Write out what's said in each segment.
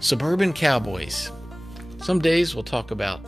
Suburban cowboys. Some days we'll talk about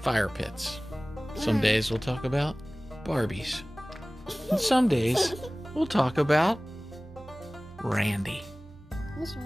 fire pits. Some days we'll talk about Barbies. And some days we'll talk about Randy.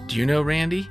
Do you know Randy?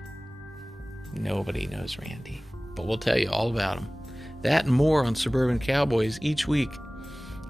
Nobody knows Randy, but we'll tell you all about him. That and more on Suburban Cowboys each week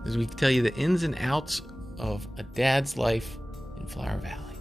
as we tell you the ins and outs of a dad's life in Flower Valley.